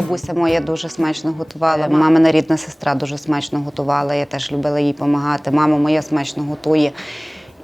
бабуся моя дуже смачно готувала. Мамина рідна сестра дуже смачно готувала. Я теж любила їй допомагати. Мама моя смачно готує.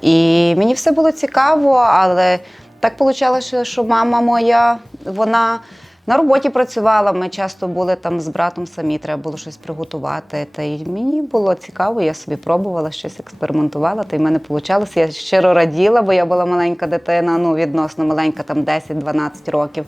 І мені все було цікаво, але так вийшло, що мама моя, вона на роботі працювала. Ми часто були там з братом самі, треба було щось приготувати. Та й мені було цікаво, я собі пробувала щось експериментувала, та й в мене вийшло. Я щиро раділа, бо я була маленька дитина, ну відносно маленька, там 10-12 років.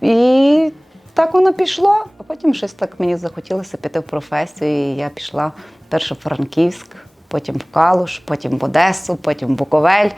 І так воно пішло. А потім щось так мені захотілося піти в професію. І я пішла перше в Франківськ, потім в Калуш, потім в Одесу, потім в Буковель,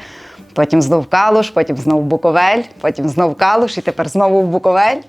потім знову в Калуш, потім знову в Буковель, потім знову в Калуш і тепер знову в Буковель.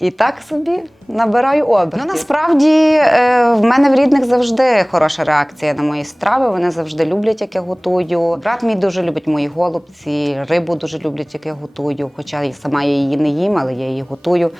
І так собі набираю обертів. Ну, насправді е, в мене в рідних завжди хороша реакція на мої страви. Вони завжди люблять, як я готую. Брат мій дуже любить мої голубці, рибу дуже люблять, як я готую. Хоча і сама її не їм, але я її готую.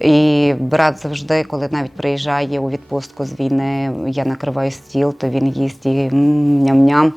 І брат завжди, коли навіть приїжджає у відпустку з війни, я накриваю стіл, то він їсть і ням-ням.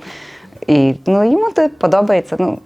І ну, йому це подобається. Ну,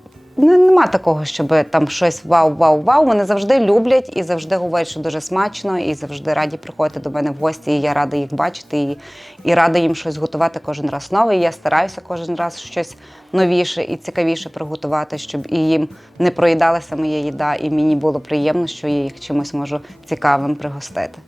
нема такого, щоб там щось вау-вау-вау. Вони завжди люблять і завжди говорять, що дуже смачно, і завжди раді приходити до мене в гості. І я рада їх бачити, і, і рада їм щось готувати кожен раз нове. І я стараюся кожен раз щось новіше і цікавіше приготувати, щоб і їм не проїдалася моя їда, і мені було приємно, що я їх чимось можу цікавим пригостити.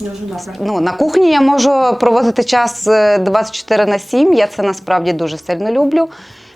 Дуже. Ну, на кухні я можу проводити час е, 24 на 7. Я це насправді дуже сильно люблю.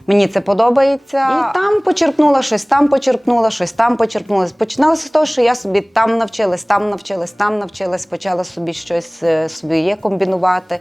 Мені це подобається. І там почерпнула щось, там почерпнула, щось там почерпнула. Починалося з того, що я собі там навчилась, там навчилась, там навчилась, почала собі щось собі є комбінувати.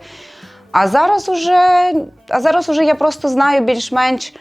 А зараз уже, а зараз уже я просто знаю більш-менш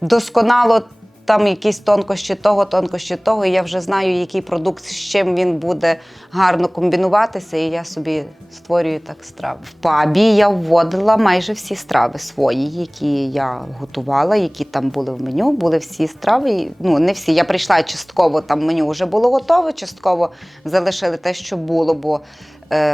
досконало там якісь тонкощі того, тонкощі того. І я вже знаю, який продукт з чим він буде гарно комбінуватися, і я собі створюю так страви. В пабі я вводила майже всі страви свої, які я готувала, які там були в меню. Були всі страви. Ну, не всі. Я прийшла частково, там меню вже було готове, частково залишили те, що було, бо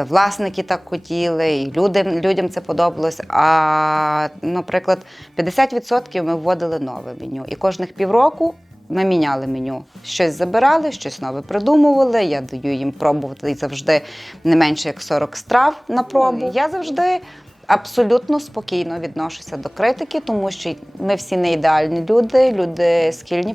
власники так хотіли, і людям, людям це подобалось. А, наприклад, 50% ми вводили нове меню. І кожних півроку ми міняли меню. Щось забирали, щось нове придумували. Я даю їм пробувати і завжди не менше як 40 страв на пробу. Я завжди. Абсолютно спокійно відношуся до критики, тому що ми всі не ідеальні люди, люди схильні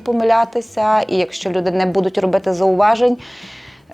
помилятися, і якщо люди не будуть робити зауважень,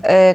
е,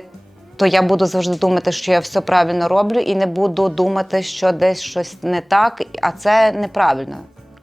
то я буду завжди думати, що я все правильно роблю, і не буду думати, що десь щось не так, а це неправильно.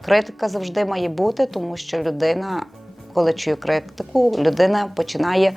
Критика завжди має бути, тому що людина, коли чує критику, людина починає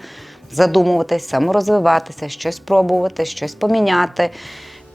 задумуватись, саморозвиватися, щось пробувати, щось поміняти.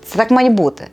Це так має бути.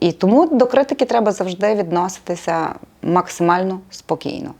І тому до критики треба завжди відноситися максимально спокійно.